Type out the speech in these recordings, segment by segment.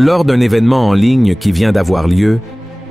Lors d'un événement en ligne qui vient d'avoir lieu,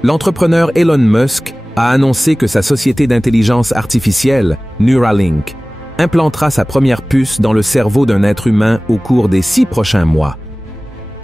l'entrepreneur Elon Musk a annoncé que sa société d'intelligence artificielle, Neuralink, implantera sa première puce dans le cerveau d'un être humain au cours des six prochains mois.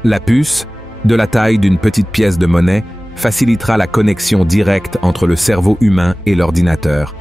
La puce, de la taille d'une petite pièce de monnaie, facilitera la connexion directe entre le cerveau humain et l'ordinateur,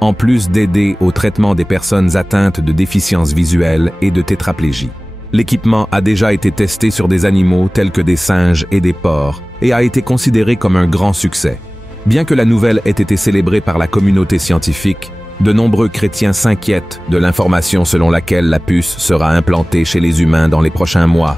en plus d'aider au traitement des personnes atteintes de déficience visuelle et de tétraplégie. L'équipement a déjà été testé sur des animaux tels que des singes et des porcs et a été considéré comme un grand succès. Bien que la nouvelle ait été célébrée par la communauté scientifique, de nombreux chrétiens s'inquiètent de l'information selon laquelle la puce sera implantée chez les humains dans les prochains mois,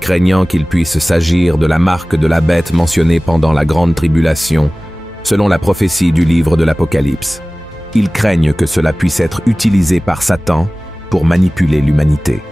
craignant qu'il puisse s'agir de la marque de la bête mentionnée pendant la grande tribulation, selon la prophétie du livre de l'Apocalypse. Ils craignent que cela puisse être utilisé par Satan pour manipuler l'humanité.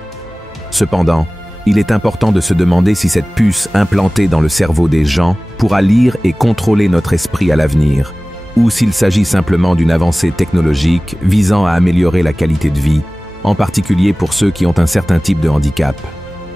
Cependant, il est important de se demander si cette puce implantée dans le cerveau des gens pourra lire et contrôler notre esprit à l'avenir, ou s'il s'agit simplement d'une avancée technologique visant à améliorer la qualité de vie, en particulier pour ceux qui ont un certain type de handicap.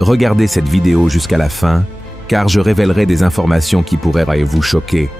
Regardez cette vidéo jusqu'à la fin, car je révélerai des informations qui pourraient vous choquer.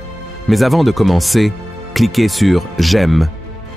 Mais avant de commencer, cliquez sur « J'aime »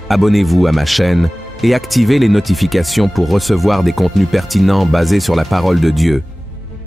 abonnez-vous à ma chaîne et activez les notifications pour recevoir des contenus pertinents basés sur la parole de Dieu.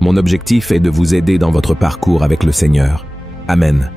Mon objectif est de vous aider dans votre parcours avec le Seigneur. Amen.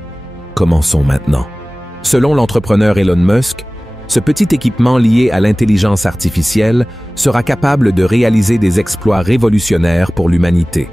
Commençons maintenant. Selon l'entrepreneur Elon Musk, ce petit équipement lié à l'intelligence artificielle sera capable de réaliser des exploits révolutionnaires pour l'humanité.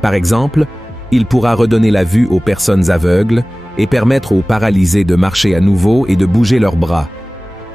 Par exemple, il pourra redonner la vue aux personnes aveugles et permettre aux paralysés de marcher à nouveau et de bouger leurs bras,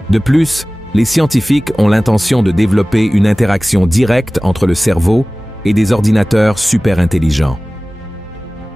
de plus, les scientifiques ont l'intention de développer une interaction directe entre le cerveau et des ordinateurs super intelligents.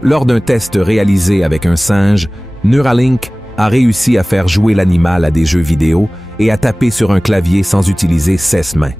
Lors d'un test réalisé avec un singe, Neuralink a réussi à faire jouer l'animal à des jeux vidéo et à taper sur un clavier sans utiliser 16 mains.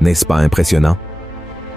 N'est-ce pas impressionnant?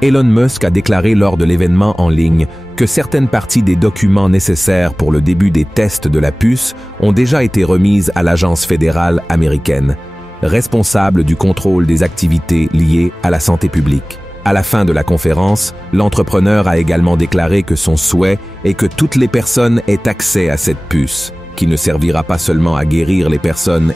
Elon Musk a déclaré lors de l'événement en ligne que certaines parties des documents nécessaires pour le début des tests de la puce ont déjà été remises à l'agence fédérale américaine, responsable du contrôle des activités liées à la santé publique. À la fin de la conférence, l'entrepreneur a également déclaré que son souhait est que toutes les personnes aient accès à cette puce, qui ne servira pas seulement à guérir les personnes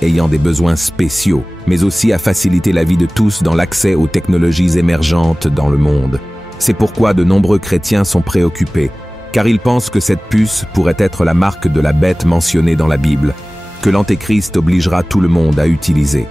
ayant des besoins spéciaux, mais aussi à faciliter la vie de tous dans l'accès aux technologies émergentes dans le monde. C'est pourquoi de nombreux chrétiens sont préoccupés, car ils pensent que cette puce pourrait être la marque de la bête mentionnée dans la Bible, que l'Antéchrist obligera tout le monde à utiliser.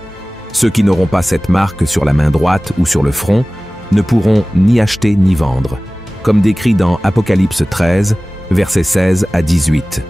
Ceux qui n'auront pas cette marque sur la main droite ou sur le front ne pourront ni acheter ni vendre, comme décrit dans Apocalypse 13, versets 16 à 18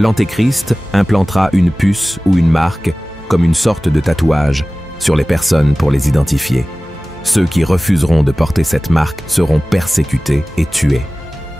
l'Antéchrist implantera une puce ou une marque, comme une sorte de tatouage, sur les personnes pour les identifier. Ceux qui refuseront de porter cette marque seront persécutés et tués.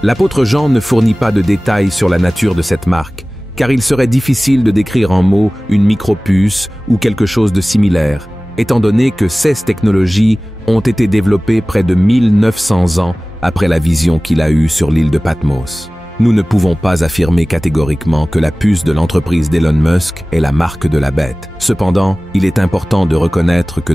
L'apôtre Jean ne fournit pas de détails sur la nature de cette marque, car il serait difficile de décrire en mots une micropuce ou quelque chose de similaire, étant donné que 16 technologies ont été développées près de 1900 ans après la vision qu'il a eue sur l'île de Patmos. Nous ne pouvons pas affirmer catégoriquement que la puce de l'entreprise d'Elon Musk est la marque de la bête. Cependant, il est important de reconnaître que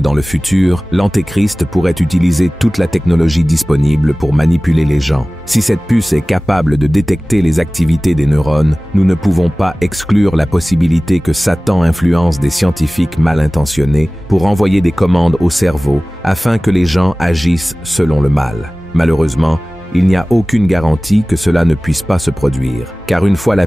dans le futur, l'antéchrist pourrait utiliser toute la technologie disponible pour manipuler les gens. Si cette puce est capable de détecter les activités des neurones, nous ne pouvons pas exclure la possibilité que Satan influence des scientifiques mal intentionnés pour envoyer des commandes au cerveau afin que les gens agissent selon le mal. Malheureusement, il n'y a aucune garantie que cela ne puisse pas se produire, car une fois la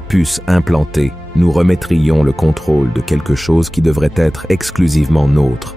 puce implantée, nous remettrions le contrôle de quelque chose qui devrait être exclusivement nôtre.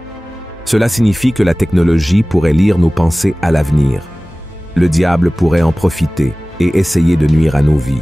Cela signifie que la technologie pourrait lire nos pensées à l'avenir. Le diable pourrait en profiter et essayer de nuire à nos vies.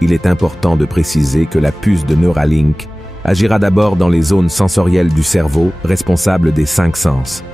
Il est important de préciser que la puce de Neuralink agira d'abord dans les zones sensorielles du cerveau responsables des cinq sens.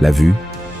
La vue,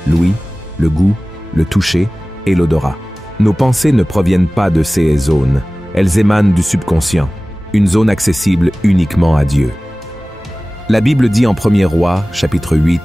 l'ouïe, le goût, le toucher et l'odorat. Nos pensées ne proviennent pas de ces zones, elles émanent du subconscient, une zone accessible uniquement à Dieu. La Bible dit en 1er roi, chapitre 8,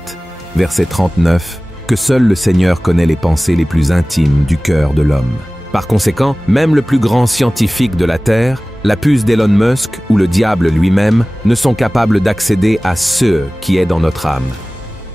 verset 39, que seul le Seigneur connaît les pensées les plus intimes du cœur de l'homme. Par conséquent, même le plus grand scientifique de la Terre, la puce d'Elon Musk ou le diable lui-même ne sont capables d'accéder à ce qui est dans notre âme.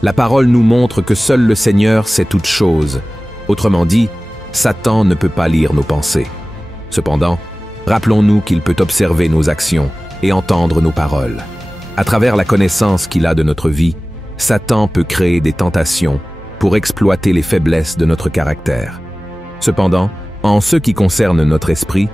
La parole nous montre que seul le Seigneur sait toutes choses Autrement dit, Satan ne peut pas lire nos pensées. Cependant, rappelons-nous qu'il peut observer nos actions et entendre nos paroles. À travers la connaissance qu'il a de notre vie, Satan peut créer des tentations pour exploiter les faiblesses de notre caractère. Cependant, en ce qui concerne notre esprit,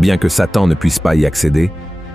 bien que Satan ne puisse pas y accéder,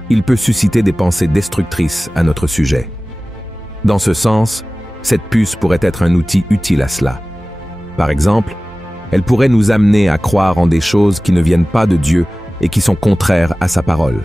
il peut susciter des pensées destructrices à notre sujet. Dans ce sens, cette puce pourrait être un outil utile à cela. Par exemple, elle pourrait nous amener à croire en des choses qui ne viennent pas de Dieu et qui sont contraires à sa parole.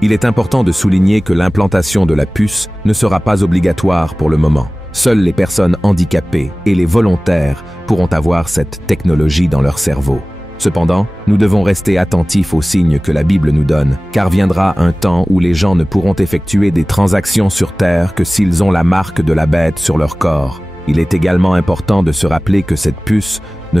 Il est important de souligner que l'implantation de la puce ne sera pas obligatoire pour le moment. Seules les personnes handicapées et les volontaires pourront avoir cette technologie dans leur cerveau. Cependant, nous devons rester attentifs aux signes que la Bible nous donne, car viendra un temps où les gens ne pourront effectuer des transactions sur Terre que s'ils ont la marque de la bête sur leur corps. Il est également important de se rappeler que cette puce ne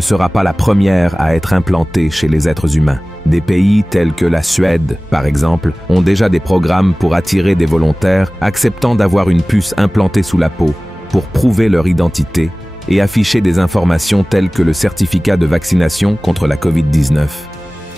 sera pas la première à être implantée chez les êtres humains. Des pays tels que la Suède, par exemple, ont déjà des programmes pour attirer des volontaires acceptant d'avoir une puce implantée sous la peau pour prouver leur identité et afficher des informations telles que le certificat de vaccination contre la COVID-19.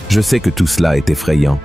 Je sais que tout cela est effrayant,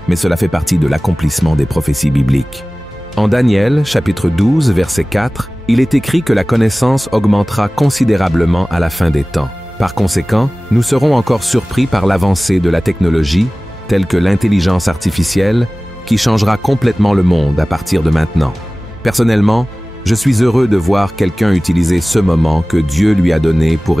mais cela fait partie de l'accomplissement des prophéties bibliques. En Daniel, chapitre 12, verset 4, il est écrit que la connaissance augmentera considérablement à la fin des temps. Par conséquent, nous serons encore surpris par l'avancée de la technologie, telle que l'intelligence artificielle, qui changera complètement le monde à partir de maintenant. Personnellement, je suis heureux de voir quelqu'un utiliser ce moment que Dieu lui a donné pour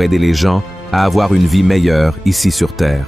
aider les gens à avoir une vie meilleure ici sur Terre.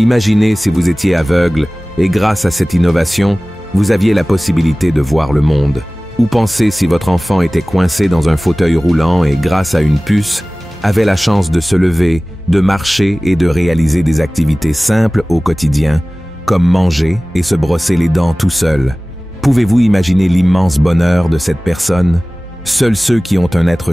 Imaginez si vous étiez aveugle et grâce à cette innovation, vous aviez la possibilité de voir le monde. Ou pensez si votre enfant était coincé dans un fauteuil roulant et grâce à une puce, avait la chance de se lever, de marcher et de réaliser des activités simples au quotidien, comme manger et se brosser les dents tout seul? Pouvez-vous imaginer l'immense bonheur de cette personne? Seuls ceux qui ont un être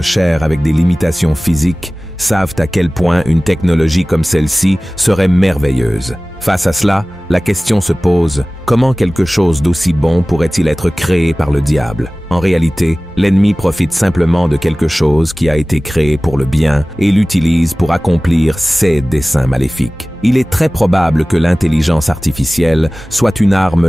cher avec des limitations physiques savent à quel point une technologie comme celle-ci serait merveilleuse. Face à cela, la question se pose, comment quelque chose d'aussi bon pourrait-il être créé par le diable? En réalité, l'ennemi profite simplement de quelque chose qui a été créé pour le bien et l'utilise pour accomplir ses desseins maléfiques. Il est très probable que l'intelligence artificielle soit une arme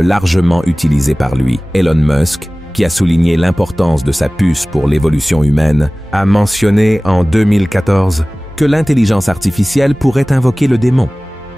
largement utilisée par lui. Elon Musk, qui a souligné l'importance de sa puce pour l'évolution humaine, a mentionné en 2014 que l'intelligence artificielle pourrait invoquer le démon.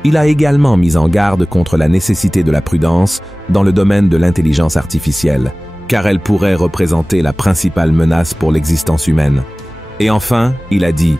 Il a également mis en garde contre la nécessité de la prudence dans le domaine de l'intelligence artificielle, car elle pourrait représenter la principale menace pour l'existence humaine. Et enfin, il a dit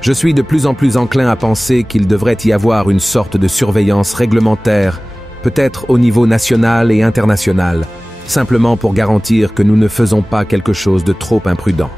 Je suis de plus en plus enclin à penser qu'il devrait y avoir une sorte de surveillance réglementaire, peut-être au niveau national et international, simplement pour garantir que nous ne faisons pas quelque chose de trop imprudent.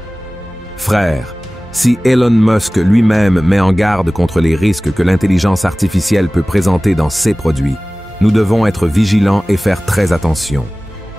Frère, si Elon Musk lui-même met en garde contre les risques que l'intelligence artificielle peut présenter dans ses produits, nous devons être vigilants et faire très attention.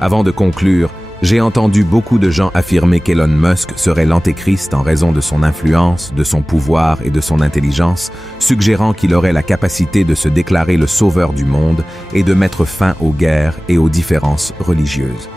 Avant de conclure, j'ai entendu beaucoup de gens affirmer qu'Elon Musk serait l'antéchrist en raison de son influence, de son pouvoir et de son intelligence, suggérant qu'il aurait la capacité de se déclarer le sauveur du monde et de mettre fin aux guerres et aux différences religieuses.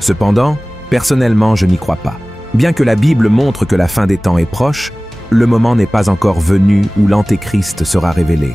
Cependant, personnellement, je n'y crois pas. Bien que la Bible montre que la fin des temps est proche, le moment n'est pas encore venu où l'antéchrist sera révélé.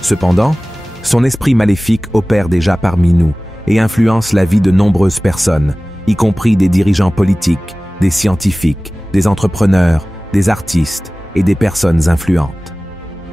Cependant, son esprit maléfique opère déjà parmi nous et influence la vie de nombreuses personnes, y compris des dirigeants politiques, des scientifiques, des entrepreneurs, des artistes et des personnes influentes.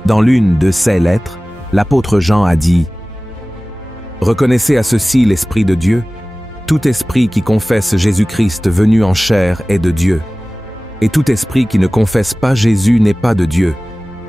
Dans l'une de ces lettres, l'apôtre Jean a dit ⁇ Reconnaissez à ceci l'Esprit de Dieu Tout esprit qui confesse Jésus-Christ venu en chair est de Dieu. Et tout esprit qui ne confesse pas Jésus n'est pas de Dieu.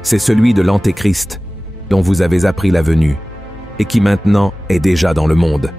C'est celui de l'Antéchrist, dont vous avez appris la venue, et qui maintenant est déjà dans le monde.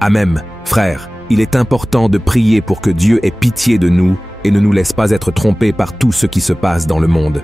Amen, frères, il est important de prier pour que Dieu ait pitié de nous et ne nous laisse pas être trompés par tout ce qui se passe dans le monde.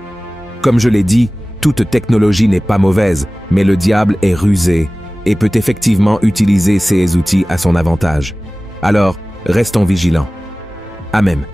Comme je l'ai dit, toute technologie n'est pas mauvaise, mais le diable est rusé et peut effectivement utiliser ces outils à son avantage. Alors, restons vigilants. Amen.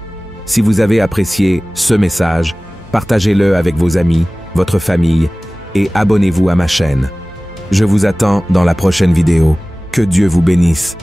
Si vous avez apprécié ce message, partagez-le avec vos amis, votre famille et abonnez-vous à ma chaîne. Je vous attends dans la prochaine vidéo. Que Dieu vous bénisse